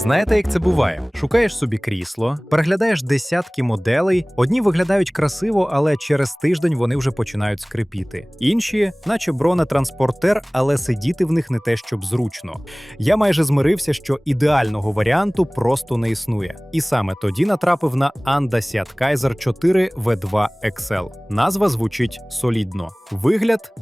Знаєте, як це буває? Шукаєш собі крісло, переглядаєш десятки моделей. Одні виглядають красиво, але через тиждень вони вже починають скрипіти. Інші, наче бронетранспортер, але сидіти в них не те, щоб зручно. Я майже змирився, що ідеального варіанту просто не існує. І саме тоді натрапив на Anda Kaiser 4 V2 XL. Назва звучить солідно. Вигляд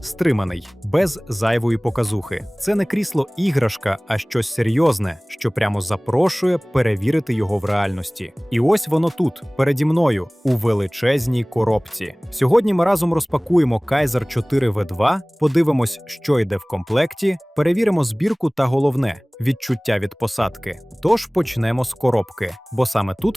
стриманий, без зайвої показухи. Це не крісло іграшка, а щось серйозне, що прямо запрошує перевірити його в реальності. І ось воно тут, переді мною, у величезній коробці. Сьогодні ми разом розпакуємо Kaiser 4 V2, подивимось, що йде в комплекті, перевіримо збірку та головне відчуття від посадки. Тож почнемо з коробки, бо саме тут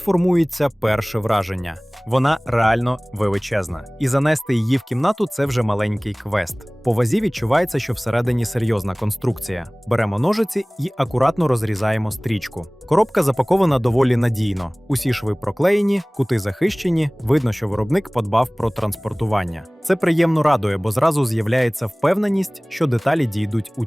формується перше враження. Вона реально величезна, і занести її в кімнату це вже маленький квест. По вазі відчувається, що всередині серйозна конструкція. Беремо ножиці і акуратно розрізаємо стрічку. Коробка запакована доволі надійно. Усі шви проклеєні, кути захищені. Видно, що виробник подбав про транспортування. Це приємно радує, бо зразу з'являється впевненість, що деталі дійдуть у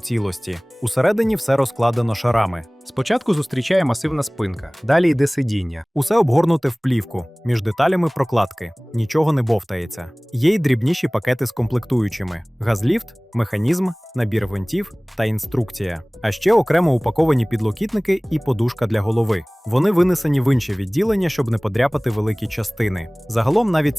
цілості. Усередині все розкладено шарами. Спочатку зустрічає масивна спинка, далі йде сидіння. Усе обгорнуте в плівку, між деталями прокладки, нічого не бовтається. Є й дрібніші пакети з комплектуючими: газліфт, механізм, набір винтів та інструкція. А ще окремо упаковані підлокітники і подушка для голови. Вони винесені в інші відділення, щоб не подряпати великі частини. Загалом навіть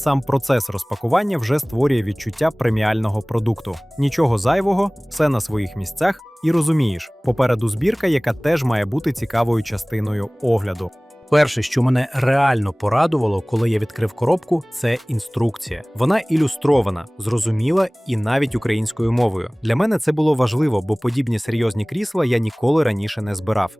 сам процес розпакування вже створює відчуття преміального продукту. Нічого зайвого, все на своїх місцях, і розумієш, попереду збірка, яка теж має бути цікавою частиною огляду. Перше, що мене реально порадувало, коли я відкрив коробку, це інструкція. Вона ілюстрована, зрозуміла і навіть українською мовою. Для мене це було важливо, бо подібні серйозні крісла я ніколи раніше не збирав.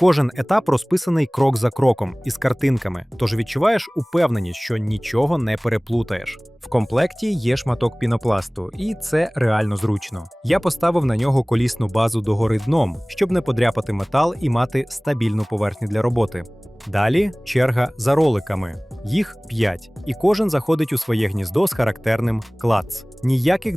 Кожен етап розписаний крок за кроком із картинками, тож відчуваєш упевненість, що нічого не переплутаєш. В комплекті є шматок пінопласту, і це реально зручно. Я поставив на нього колісну базу догори дном, щоб не подряпати метал і мати стабільну поверхню для роботи. Далі черга за роликами. Їх 5, і кожен заходить у своє гніздо з характерним клац. Ніяких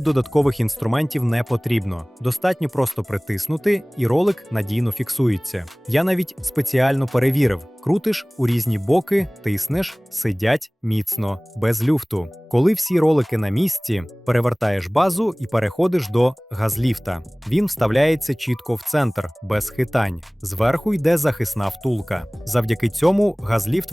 додаткових інструментів не потрібно. Достатньо просто притиснути, і ролик надійно фіксується. Я навіть спеціально перевірив: крутиш у різні боки, тиснеш, сидять міцно, без люфту. Коли всі ролики на місці, перевертаєш базу і переходиш до газліфта. Він вставляється чітко в центр, без хитань. Зверху йде захисна втулка. Завдяки цьому газліфт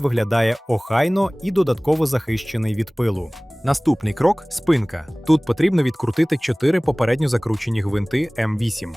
виглядає охайно і додатково захищений від пилу. Наступний крок спинка. Тут потрібно відкрутити чотири попередньо закручені гвинти М8.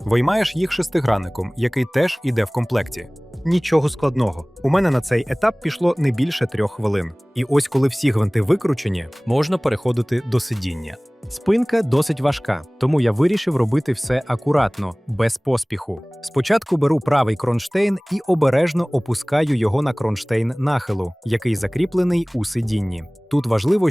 Виймаєш їх шестигранником, який теж іде в комплекті. Нічого складного. У мене на цей етап пішло не більше трьох хвилин. І ось коли всі гвинти викручені, можна переходити до сидіння. Спинка досить важка, тому я вирішив робити все акуратно, без поспіху. Спочатку беру правий кронштейн і обережно опускаю його на кронштейн нахилу, який закріплений у сидінні. Тут важливо,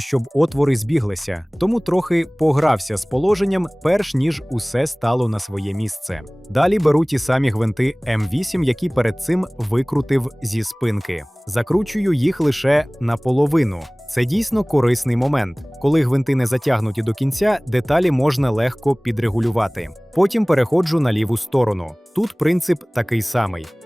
щоб отвори збіглися, тому трохи погрався з положенням, перш ніж усе стало на своє місце. Далі беру ті самі гвинти М8, які перед цим викрутив зі спинки. Закручую їх лише наполовину. Це дійсно корисний момент. Коли гвинти не затягнуті до кінця, деталі можна легко підрегулювати. Потім переходжу на ліву сторону. Тут принцип такий самий: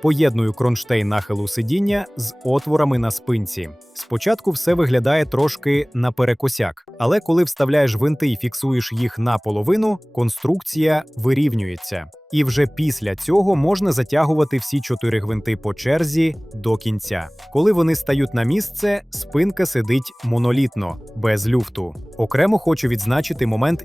поєдную кронштейн нахилу сидіння з отворами на спинці. Спочатку все виглядає трошки наперекосяк, але коли вставляєш гвинти і фіксуєш їх наполовину, конструкція вирівнюється. І вже після цього можна затягувати всі чотири гвинти по черзі до кінця. Коли вони стають на місце, спинка сидить монолітно, без люфту. Окремо хочу відзначити момент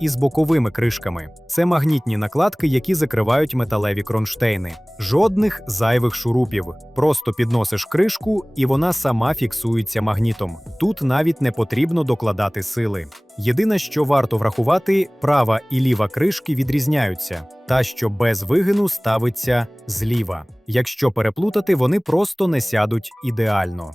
із боковими кришками. Це магнітні накладки, які закривають металеві кронштейни. Жодних зайвих шурупів. Просто підносиш кришку, і вона сама фіксується магнітом. Тут навіть не потрібно докладати сили. Єдине, що варто врахувати, права і ліва кришки відрізняються. Та, що без вигину ставиться зліва. Якщо переплутати, вони просто не сядуть ідеально.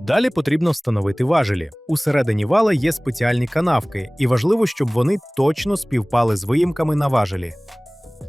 Далі потрібно встановити важелі. Усередині вала є спеціальні канавки, і важливо, щоб вони точно співпали з виїмками на важелі.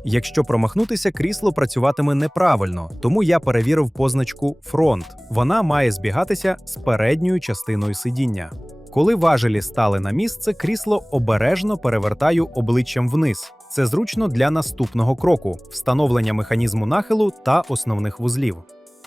Якщо промахнутися, крісло працюватиме неправильно, тому я перевірив позначку фронт. Вона має збігатися з передньою частиною сидіння. Коли важелі стали на місце, крісло обережно перевертаю обличчям вниз. Це зручно для наступного кроку встановлення механізму нахилу та основних вузлів.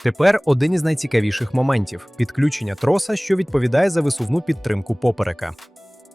Тепер один із найцікавіших моментів підключення троса, що відповідає за висувну підтримку поперека.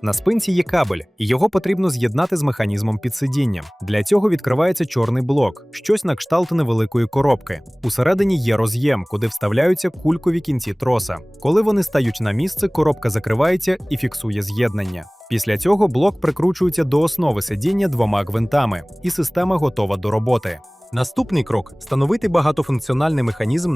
На спинці є кабель, і його потрібно з'єднати з механізмом під сидінням. Для цього відкривається чорний блок, щось на кшталт невеликої коробки. Усередині є роз'єм, куди вставляються кулькові кінці троса. Коли вони стають на місце, коробка закривається і фіксує з'єднання. Після цього блок прикручується до основи сидіння двома гвинтами, і система готова до роботи. Наступний крок встановити багатофункціональний механізм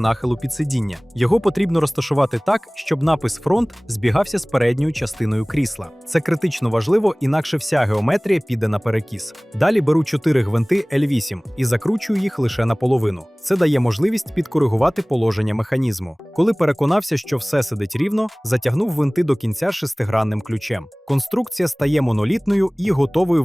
нахилу підсидіння. Його потрібно розташувати так, щоб напис фронт збігався з передньою частиною крісла. Це критично важливо, інакше вся геометрія піде на перекіс. Далі беру чотири гвинти L8 і закручую їх лише наполовину. Це дає можливість підкоригувати положення механізму. Коли переконався, що все сидить рівно, затягнув гвинти до кінця шестигранним ключем. Конструкція стає монолітною і готовою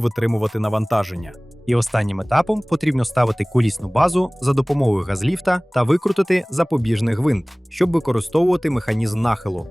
витримувати навантаження. І останнім етапом потрібно ставити колісну базу за допомогою газліфта та викрутити запобіжний гвинт, щоб використовувати механізм нахилу.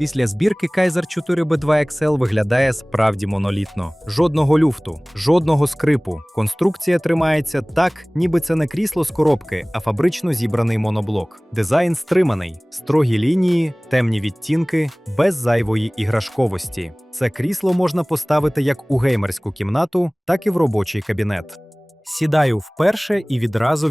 Після збірки Kaiser 4B2 XL виглядає справді монолітно. Жодного люфту, жодного скрипу. Конструкція тримається так, ніби це не крісло з коробки, а фабрично зібраний моноблок. Дизайн стриманий, строгі лінії, темні відтінки, без зайвої іграшковості. Це крісло можна поставити як у геймерську кімнату, так і в робочий кабінет. Сідаю вперше і відразу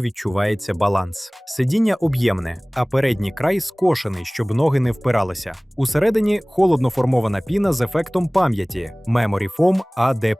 відчувається баланс. Сидіння об'ємне, а передній край скошений, щоб ноги не впиралися. Усередині холодно формована піна з ефектом пам'яті Memory Foam AD+.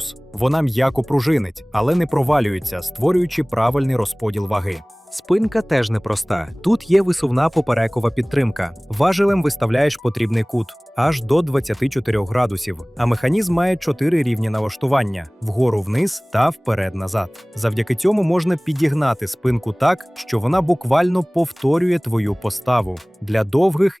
Вона м'яко пружинить, але не провалюється, створюючи правильний розподіл ваги. Спинка теж непроста. Тут є висувна поперекова підтримка. Важелем виставляєш потрібний кут аж до 24 градусів. А механізм має 4 рівні налаштування: вгору вниз та вперед-назад. Завдяки цьому можна підігнати спинку так, що вона буквально повторює твою поставу. Для довгих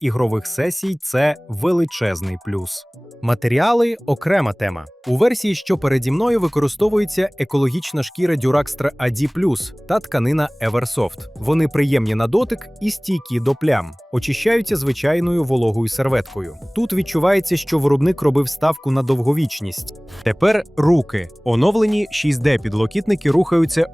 ігрових сесій це величезний плюс. Матеріали окрема тема. У версії, що переді мною використовується екологічна шкіра Durextra AD+, та тканина Eversoft. Вони приємні на дотик і стійкі до плям, очищаються звичайною вологою серветкою. Тут відчувається, що виробник робив ставку на довговічність. Тепер руки. Оновлені 6D підлокітники рухаються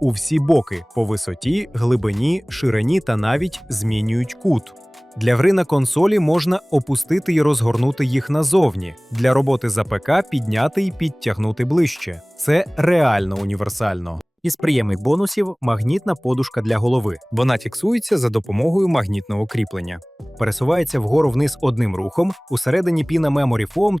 у всі боки по висоті, глибині, ширині та навіть змінюють кут. Для гри на консолі можна опустити і розгорнути їх назовні. Для роботи за ПК підняти і підтягнути ближче. Це реально універсально. Із приємних бонусів магнітна подушка для голови. Вона фіксується за допомогою магнітного кріплення. Пересувається вгору вниз одним рухом, усередині піна Memory Foam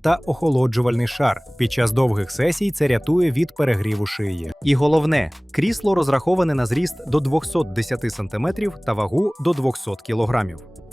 та охолоджувальний шар. Під час довгих сесій це рятує від перегріву шиї. І головне, крісло розраховане на зріст до 210 см та вагу до 200 кг.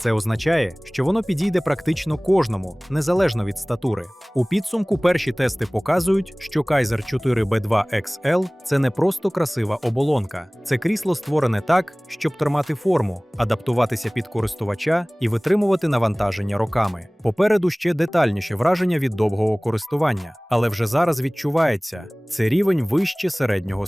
Це означає, що воно підійде практично кожному, незалежно від статури. У підсумку перші тести показують, що Kaiser 4B2 XL – це не просто красива оболонка, це крісло створене так, щоб тримати форму, адаптуватися під користувача і витримувати навантаження роками. Попереду ще детальніше враження від довгого користування, але вже зараз відчувається це рівень вище середнього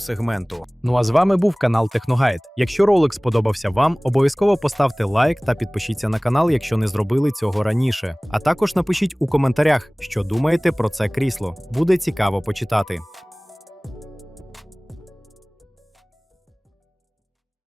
сегменту. Ну а з вами був канал Техногайд. Якщо ролик сподобався вам, обов'язково поставте лайк та підпишіться на канал, якщо не зробили цього раніше. А також напишіть у коментарях, що думаєте про це крісло. Буде цікаво почитати.